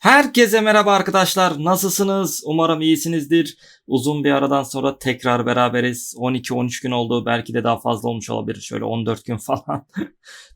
Herkese merhaba arkadaşlar. Nasılsınız? Umarım iyisinizdir. Uzun bir aradan sonra tekrar beraberiz. 12-13 gün oldu. Belki de daha fazla olmuş olabilir. Şöyle 14 gün falan.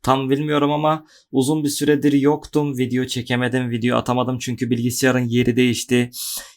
Tam bilmiyorum ama uzun bir süredir yoktum. Video çekemedim. Video atamadım çünkü bilgisayarın yeri değişti.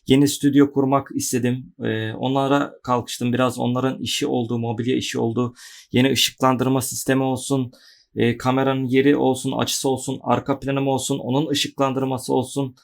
Yeni stüdyo kurmak istedim. Ee, onlara kalkıştım. Biraz onların işi oldu. Mobilya işi oldu. Yeni ışıklandırma sistemi olsun e, kameranın yeri olsun, açısı olsun, arka planım olsun, onun ışıklandırması olsun.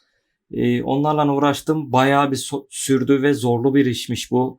E, onlarla uğraştım. Bayağı bir so- sürdü ve zorlu bir işmiş bu.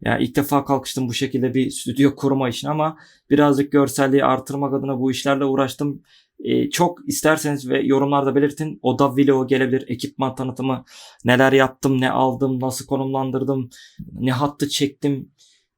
Yani ilk defa kalkıştım bu şekilde bir stüdyo kurma işine ama birazcık görselliği artırmak adına bu işlerle uğraştım. E, çok isterseniz ve yorumlarda belirtin. Oda vlogu gelebilir. Ekipman tanıtımı. Neler yaptım, ne aldım, nasıl konumlandırdım, ne hattı çektim,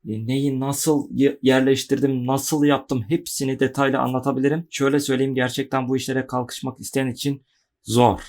neyi nasıl yerleştirdim, nasıl yaptım hepsini detaylı anlatabilirim. Şöyle söyleyeyim gerçekten bu işlere kalkışmak isteyen için zor.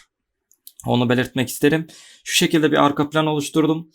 Onu belirtmek isterim. Şu şekilde bir arka plan oluşturdum.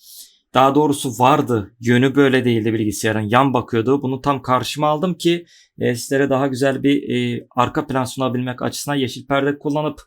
Daha doğrusu vardı. Yönü böyle değildi bilgisayarın. Yan bakıyordu. Bunu tam karşıma aldım ki e, sizlere daha güzel bir e, arka plan sunabilmek açısından yeşil perde kullanıp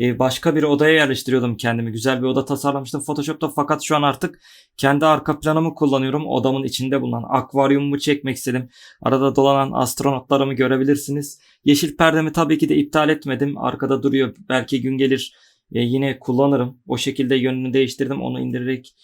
e, başka bir odaya yerleştiriyordum kendimi. Güzel bir oda tasarlamıştım Photoshop'ta fakat şu an artık kendi arka planımı kullanıyorum. Odamın içinde bulunan akvaryumumu çekmek istedim. Arada dolanan astronotlarımı görebilirsiniz. Yeşil perdemi tabii ki de iptal etmedim. Arkada duruyor. Belki gün gelir e, yine kullanırım. O şekilde yönünü değiştirdim. Onu indirerek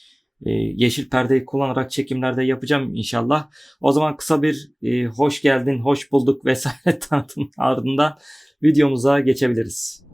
e, yeşil perdeyi kullanarak çekimlerde yapacağım inşallah. O zaman kısa bir e, hoş geldin, hoş bulduk vesaire tanıtım ardından videomuza geçebiliriz.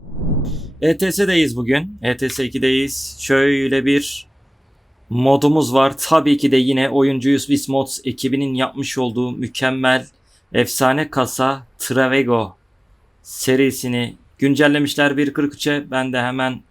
ETS'deyiz bugün. ETS 2'deyiz. Şöyle bir modumuz var. Tabii ki de yine Oyuncuyuz Biz Mods ekibinin yapmış olduğu mükemmel efsane kasa Travego serisini güncellemişler 1.43'e. Ben de hemen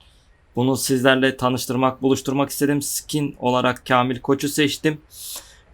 bunu sizlerle tanıştırmak, buluşturmak istedim. Skin olarak Kamil Koç'u seçtim.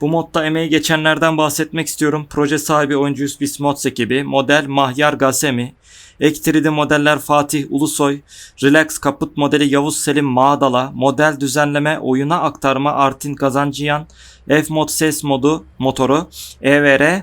Bu modda emeği geçenlerden bahsetmek istiyorum. Proje sahibi Oyuncuyuz Biz Mods ekibi. Model Mahyar Gasemi. Ek 3D modeller Fatih Ulusoy. Relax kaput modeli Yavuz Selim Mağdala. Model düzenleme oyuna aktarma Artin Kazancıyan. F-Mod ses modu motoru. EVR.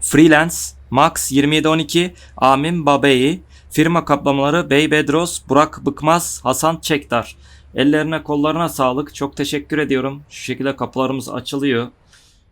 Freelance. Max 2712. Amin Babeyi. Firma kaplamaları Bey Bedros, Burak Bıkmaz, Hasan Çektar. Ellerine kollarına sağlık. Çok teşekkür ediyorum. Şu şekilde kapılarımız açılıyor.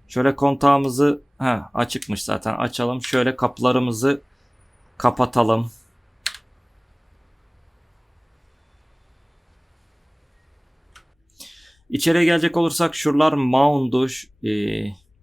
Şöyle kontağımızı ha, açıkmış zaten açalım. Şöyle kapılarımızı kapatalım. İçeriye gelecek olursak şuralar mount'u, e,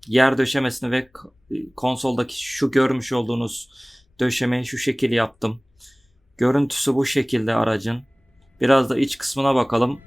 yer döşemesini ve e, konsoldaki şu görmüş olduğunuz döşemeyi şu şekil yaptım. Görüntüsü bu şekilde aracın. Biraz da iç kısmına bakalım.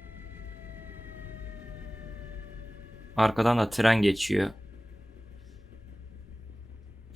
Arkadan da tren geçiyor.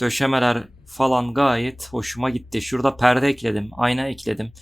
Döşemeler falan gayet hoşuma gitti. Şurada perde ekledim. Ayna ekledim.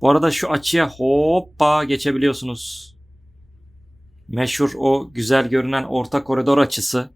Bu arada şu açıya hoppa geçebiliyorsunuz. Meşhur o güzel görünen orta koridor açısı.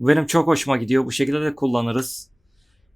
Benim çok hoşuma gidiyor. Bu şekilde de kullanırız.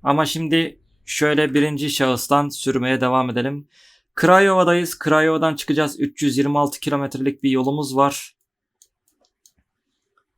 Ama şimdi şöyle birinci şahıstan sürmeye devam edelim. Craiova'dayız. Craiova'dan çıkacağız. 326 kilometrelik bir yolumuz var.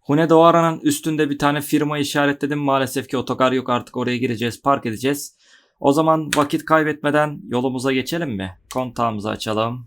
Hunedoara'nın üstünde bir tane firma işaretledim. Maalesef ki otogar yok artık oraya gireceğiz, park edeceğiz. O zaman vakit kaybetmeden yolumuza geçelim mi? Kontağımızı açalım.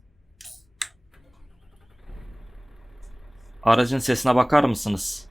Aracın sesine bakar mısınız?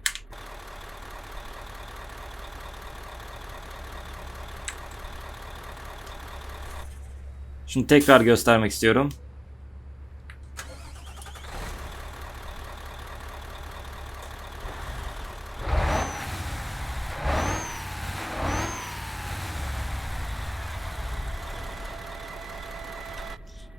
Şunu tekrar göstermek istiyorum.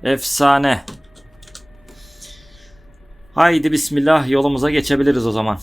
Efsane. Haydi bismillah yolumuza geçebiliriz o zaman.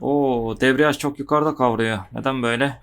Oo, debriyaj çok yukarıda kavruyor. Neden böyle?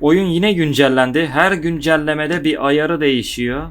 Oyun yine güncellendi. Her güncellemede bir ayarı değişiyor.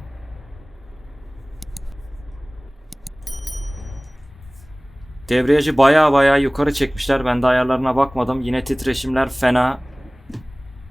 Debriyajı baya baya yukarı çekmişler. Ben de ayarlarına bakmadım. Yine titreşimler fena.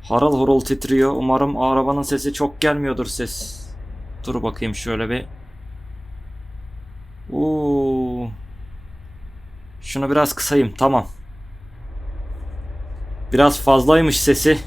Harıl hurul titriyor. Umarım arabanın sesi çok gelmiyordur ses. Dur bakayım şöyle bir. Oo. Şunu biraz kısayım. Tamam. Biraz fazlaymış sesi.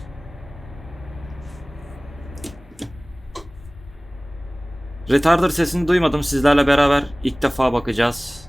Retarder sesini duymadım. Sizlerle beraber ilk defa bakacağız.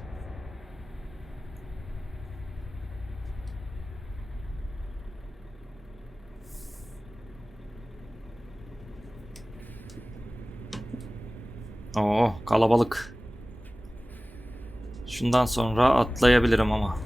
Oo kalabalık. Şundan sonra atlayabilirim ama.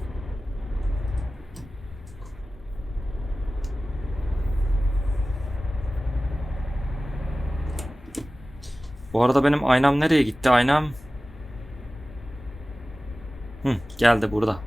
Bu arada benim aynam nereye gitti? Aynam... Hı, geldi burada.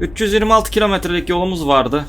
326 kilometrelik yolumuz vardı.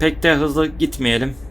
Pek de hızlı gitmeyelim.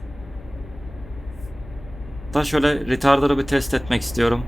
Da şöyle retarder'ı bir test etmek istiyorum.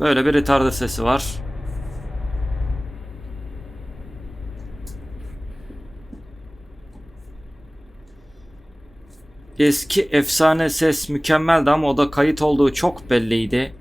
Böyle bir retarder sesi var. Eski efsane ses mükemmeldi ama o da kayıt olduğu çok belliydi.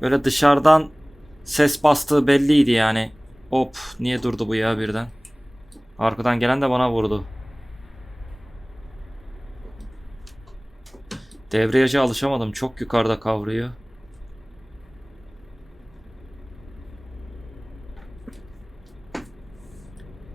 Böyle dışarıdan ses bastığı belliydi yani. Hop niye durdu bu ya birden? Arkadan gelen de bana vurdu. Debriyaja alışamadım. Çok yukarıda kavruyor.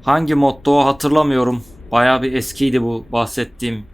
Hangi modda o hatırlamıyorum. Bayağı bir eskiydi bu bahsettiğim.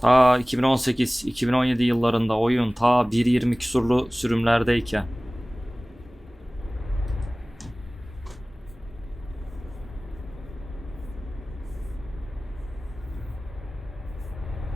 Ta 2018-2017 yıllarında oyun ta 1.20 küsurlu sürümlerdeyken.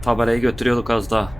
Tabelayı götürüyorduk az daha.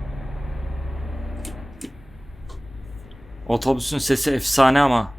Otobüsün sesi efsane ama.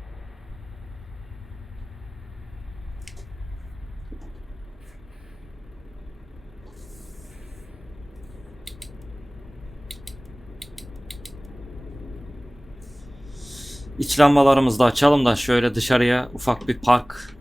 İç lambalarımızı da açalım da şöyle dışarıya ufak bir park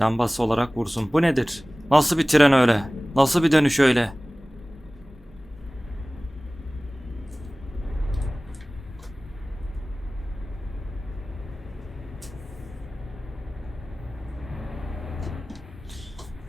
lambası olarak vursun. Bu nedir? Nasıl bir tren öyle? Nasıl bir dönüş öyle?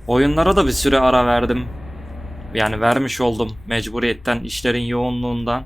Oyunlara da bir süre ara verdim. Yani vermiş oldum mecburiyetten, işlerin yoğunluğundan.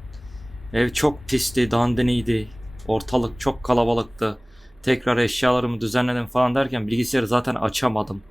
Ev çok pisti, dandiniydi. Ortalık çok kalabalıktı. Tekrar eşyalarımı düzenledim falan derken bilgisayarı zaten açamadım.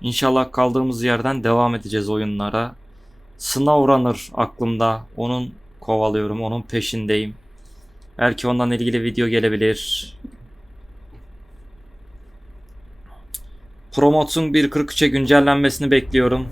İnşallah kaldığımız yerden devam edeceğiz oyunlara. Sınav Runner aklımda. Onun kovalıyorum. Onun peşindeyim. Belki ondan ilgili video gelebilir. Promotun 1.43'e güncellenmesini bekliyorum.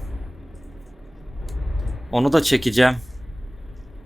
Onu da çekeceğim.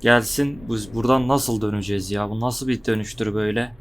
Gelsin. Biz buradan nasıl döneceğiz ya? Bu nasıl bir dönüştür böyle?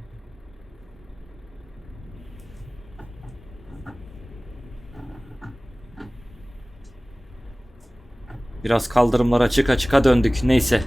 Biraz kaldırımlara çıka çıka döndük. Neyse.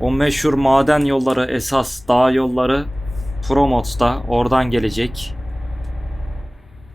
O meşhur maden yolları esas dağ yolları Promots'ta oradan gelecek.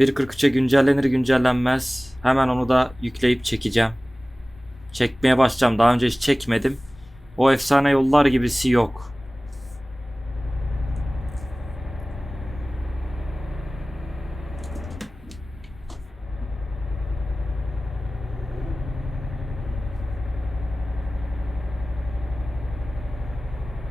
1.43'e güncellenir güncellenmez hemen onu da yükleyip çekeceğim. Çekmeye başlayacağım. Daha önce hiç çekmedim. O efsane yollar gibisi yok.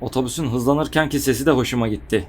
Otobüsün hızlanırken ki sesi de hoşuma gitti.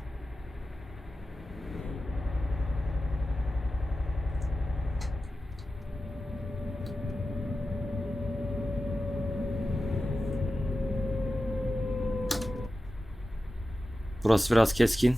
Burası biraz keskin.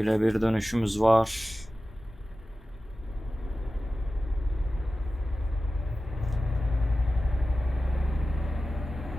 Şöyle bir dönüşümüz var.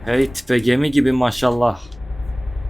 Hey tipe gemi gibi maşallah.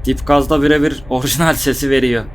Dip gazda birebir orijinal sesi veriyor.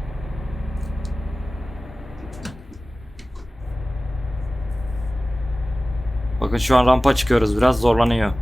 Bakın şu an rampa çıkıyoruz. Biraz zorlanıyor.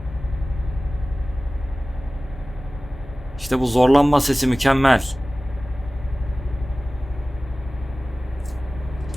İşte bu zorlanma sesi mükemmel.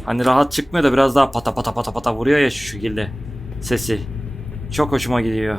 Hani rahat çıkmıyor da biraz daha pata pata pata pata vuruyor ya şu şekilde sesi. Çok hoşuma gidiyor.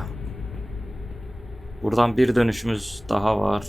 Buradan bir dönüşümüz daha var.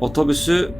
Otobüsü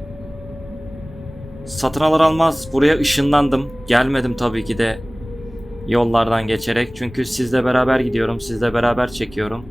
satın alır almaz buraya ışınlandım. Gelmedim tabii ki de yollardan geçerek. Çünkü sizle beraber gidiyorum. Sizle beraber çekiyorum.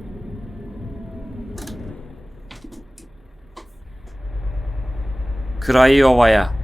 Krayova'ya.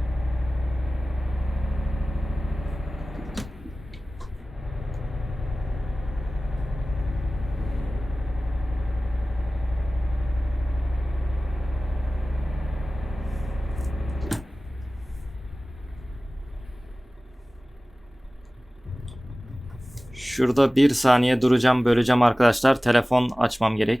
Şurada bir saniye duracağım böleceğim arkadaşlar. Telefon açmam gerek.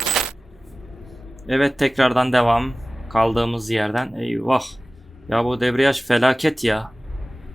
Evet tekrardan devam. Kaldığımız yerden. Eyvah. Ya bu debriyaj felaket ya.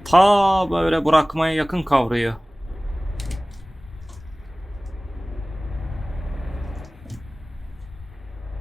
Ta böyle bırakmaya yakın kavruyor.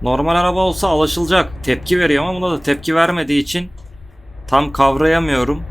Normal araba olsa alışılacak. Tepki veriyor ama buna da tepki vermediği için tam kavrayamıyorum.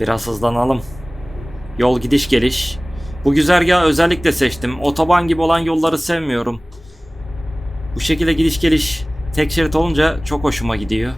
Biraz hızlanalım. Yol gidiş geliş. Bu güzergahı özellikle seçtim. Otoban gibi olan yolları sevmiyorum. Bu şekilde gidiş geliş tek şerit olunca çok hoşuma gidiyor.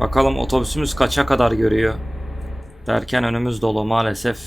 Bakalım otobüsümüz kaça kadar görüyor. Derken önümüz dolu maalesef.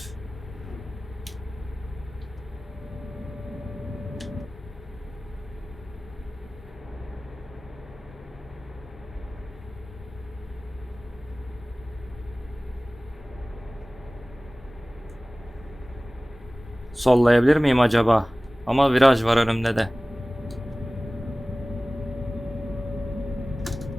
Sollayabilir miyim acaba? Ama viraj var önümde de.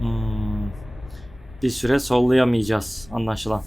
Hmm. Bir süre sollayamayacağız anlaşılan.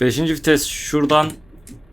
Beşinci vites şuradan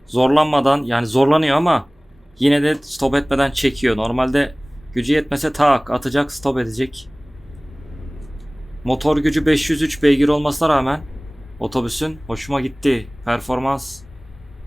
zorlanmadan yani zorlanıyor ama yine de stop etmeden çekiyor. Normalde gücü yetmese tak atacak stop edecek. Motor gücü 503 beygir olmasına rağmen otobüsün hoşuma gitti. Performans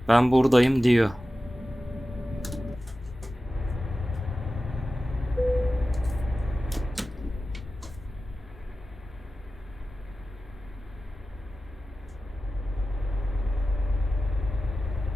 ben buradayım diyor.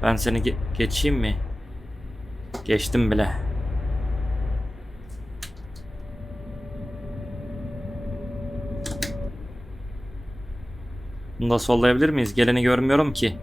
Ben seni ge- geçeyim mi? Geçtim bile. Bunu da sollayabilir miyiz? Geleni görmüyorum ki.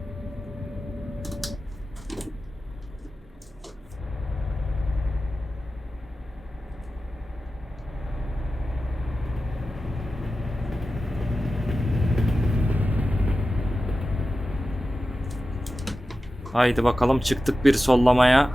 Haydi bakalım çıktık bir sollamaya.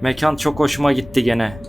Mekan çok hoşuma gitti gene.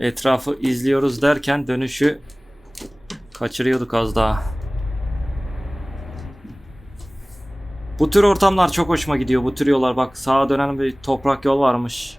Etrafı izliyoruz derken dönüşü kaçırıyorduk az daha. Bu tür ortamlar çok hoşuma gidiyor. Bu tür yollar bak sağa dönen bir toprak yol varmış.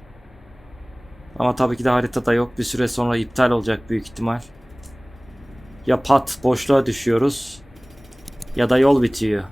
Ama tabii ki de haritada yok. Bir süre sonra iptal olacak büyük ihtimal. Ya pat boşluğa düşüyoruz. Ya da yol bitiyor.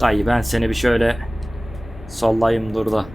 Dayı ben seni bir şöyle sollayayım dur da.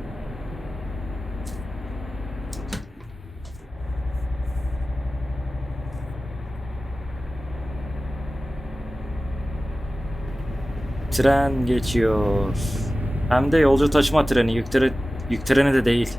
Tren geçiyor. Hem de yolcu taşıma treni. Yük, tre- yük treni de değil.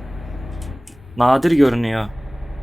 Nadir görünüyor.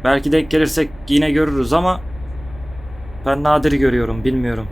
Belki denk gelirsek yine görürüz ama ben nadir görüyorum bilmiyorum.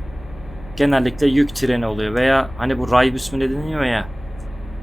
Genellikle yük treni oluyor veya hani bu raybüs mü deniyor ya.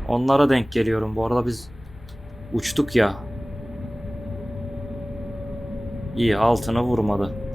Onlara denk geliyorum. Bu arada biz uçtuk ya. İyi altına vurmadı.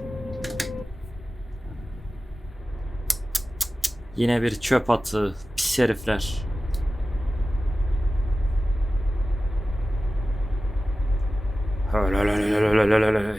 Yine bir çöp atığı. Pis herifler.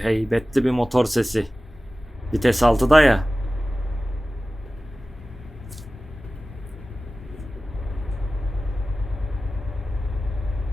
Heybetli bir motor sesi. Vites 6'da ya.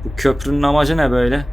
Bu köprünün amacı ne böyle?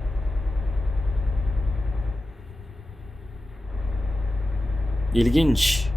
İlginç.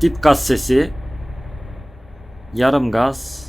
Dip gaz sesi. Yarım gaz.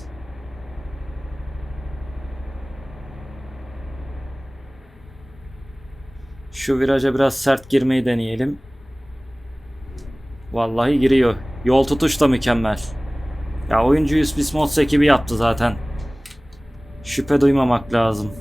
Şu viraja biraz sert girmeyi deneyelim. Vallahi giriyor. Yol tutuş da mükemmel. Ya oyuncuyu Swiss Mods ekibi yaptı zaten. Şüphe duymamak lazım.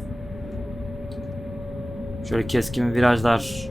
Şöyle keskin virajlar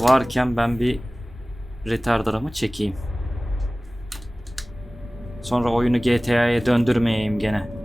varken ben bir retarder'ımı çekeyim. Sonra oyunu GTA'ya döndürmeyeyim gene.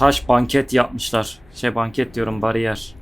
Taş banket yapmışlar. Şey banket diyorum bariyer.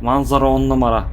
Manzara on numara.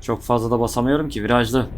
Çok fazla da basamıyorum ki virajlı.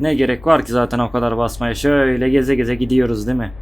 Ne gerek var ki zaten o kadar basmaya. Şöyle geze geze gidiyoruz değil mi?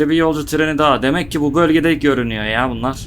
İşte bir yolcu treni daha. Demek ki bu bölgede görünüyor ya bunlar.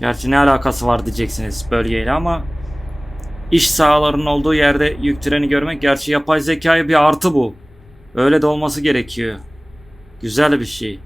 Gerçi ne alakası var diyeceksiniz bölgeyle ama iş sahalarının olduğu yerde yük treni görmek gerçi yapay zekaya bir artı bu. Öyle de olması gerekiyor. Güzel bir şey.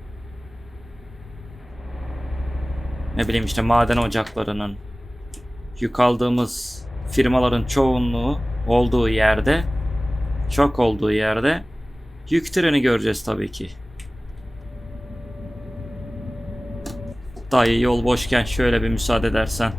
Ne bileyim işte maden ocaklarının yük aldığımız firmaların çoğunluğu olduğu yerde çok olduğu yerde Yük treni göreceğiz tabii ki. Dayı yol boşken şöyle bir müsaade edersen.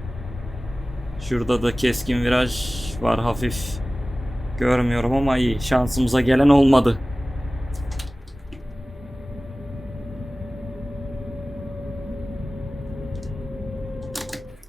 Şurada da keskin viraj var hafif. Görmüyorum ama iyi. Şansımıza gelen olmadı.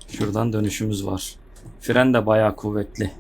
Şuradan dönüşümüz var. Fren de bayağı kuvvetli.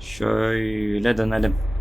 Şöyle dönelim.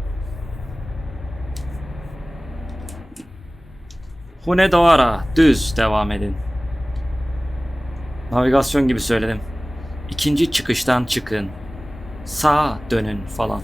Hunedawara düz devam edin. Navigasyon gibi söyledim. İkinci çıkıştan çıkın. Sağa dönün falan.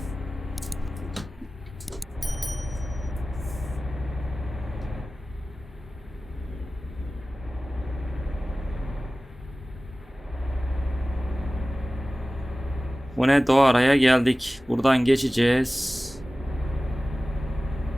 Hunedawara'ya geldik. Buradan geçeceğiz.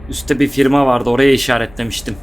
Üstte bir firma vardı. Oraya işaretlemiştim.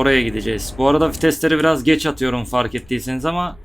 Oraya gideceğiz. Bu arada vitesleri biraz geç atıyorum fark ettiyseniz ama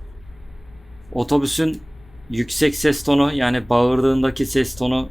otobüsün yüksek ses tonu yani bağırdığındaki ses tonu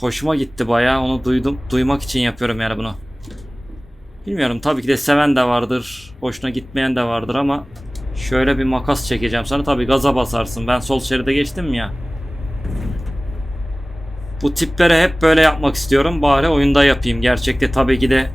hoşuma gitti bayağı. Onu duydum. Duymak için yapıyorum yani bunu. Bilmiyorum tabii ki de seven de vardır. Hoşuna gitmeyen de vardır ama Şöyle bir makas çekeceğim sana. Tabii gaza basarsın. Ben sol şeride geçtim ya. Bu tiplere hep böyle yapmak istiyorum. Bari oyunda yapayım. Gerçekte tabii ki de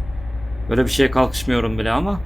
böyle bir şeye kalkışmıyorum bile ama.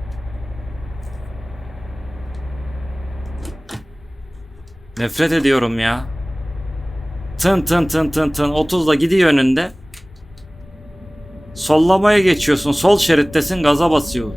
Nefret ediyorum ya. Tın tın tın tın tın 30'la gidiyor önünde. Sollamaya geçiyorsun. Sol şerittesin gaza basıyor.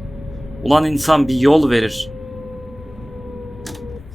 Ulan insan bir yol verir.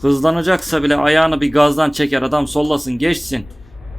Hızlanacaksa bile ayağını bir gazdan çeker adam sollasın geçsin.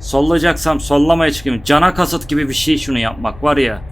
Sollayacaksam sollamaya çıkayım. Cana kasıt gibi bir şey şunu yapmak var ya.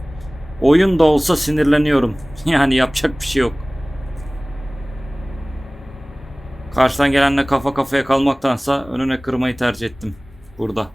Oyun da olsa sinirleniyorum. Yani yapacak bir şey yok. Karşıdan gelenle kafa kafaya kalmaktansa önüne kırmayı tercih ettim. Burada.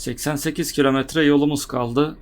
...88 kilometre yolumuz kaldı.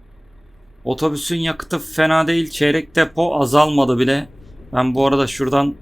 Otobüsün yakıtı fena değil. Çeyrek depo azalmadı bile. Ben bu arada şuradan...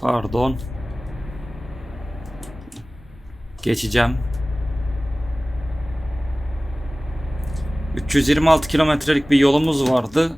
Pardon. Geçeceğim. 326 kilometrelik bir yolumuz vardı.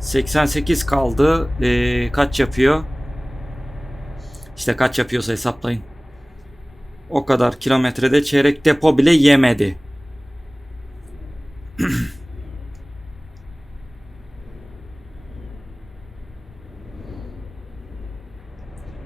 88 kaldı. Ee, kaç yapıyor? İşte kaç yapıyorsa hesaplayın. O kadar kilometrede çeyrek depo bile yemedi.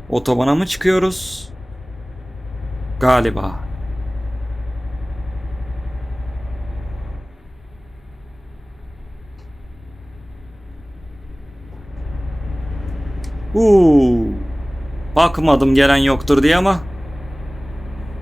Otobana mı çıkıyoruz? Galiba. Uuu. Bakmadım gelen yoktur diye ama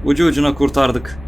ucu ucuna kurtardık.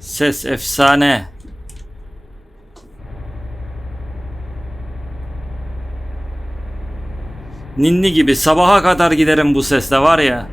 Ses efsane. Ninni gibi sabaha kadar giderim bu sesle var ya.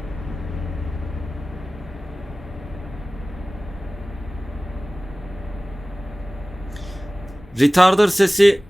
Retarder sesi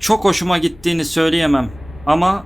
çok hoşuma gittiğini söyleyemem. Ama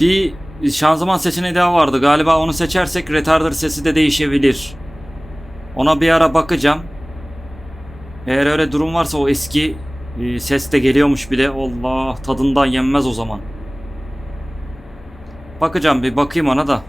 bir şanzıman seçeneği daha vardı. Galiba onu seçersek retarder sesi de değişebilir. Ona bir ara bakacağım. Eğer öyle durum varsa o eski e, ses de geliyormuş bile. Allah tadından yenmez o zaman. Bakacağım bir bakayım ona da.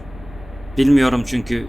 Bilmiyorum çünkü.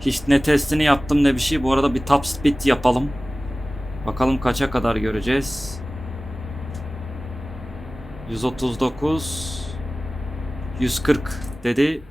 Hiç ne testini yaptım ne bir şey. Bu arada bir top speed yapalım. Bakalım kaça kadar göreceğiz. 139 140 dedi.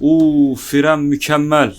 Uuu fren mükemmel.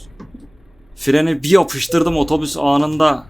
Freni bir yapıştırdım otobüs anında.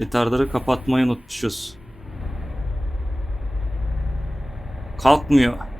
Retardarı kapatmayı unutmuşuz. Kalkmıyor.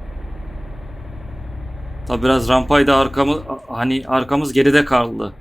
Tabi biraz rampayda arkamız hani arkamız geride kaldı.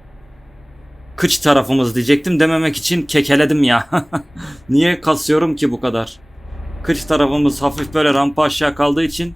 Kıç tarafımız diyecektim dememek için kekeledim ya. Niye kasıyorum ki bu kadar? Kıç tarafımız hafif böyle rampa aşağı kaldığı için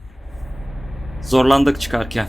zorlandık çıkarken.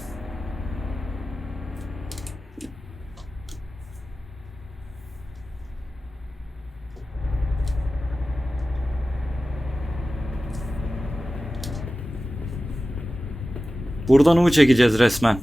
Buradan U çekeceğiz resmen.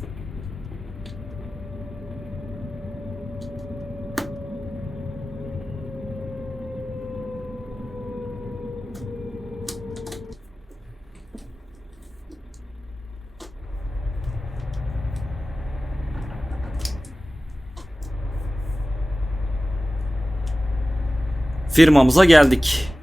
Firmamıza geldik.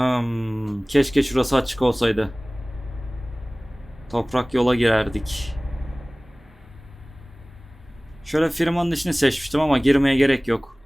Hmm, keşke şurası açık olsaydı. Toprak yola girerdik. Şöyle firmanın içini seçmiştim ama girmeye gerek yok.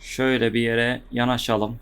Şöyle bir yere yanaşalım.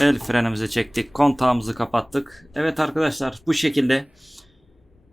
El frenimizi çektik. Kontağımızı kapattık. Evet arkadaşlar bu şekilde.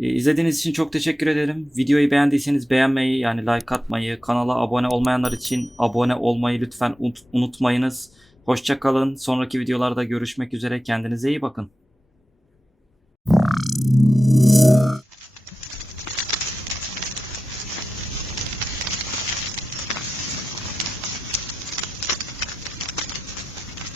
Ee, İzlediğiniz için çok teşekkür ederim. Videoyu beğendiyseniz beğenmeyi yani like atmayı, kanala abone olmayanlar için abone olmayı lütfen unut- unutmayınız. Hoşça kalın. Sonraki videolarda görüşmek üzere. Kendinize iyi bakın.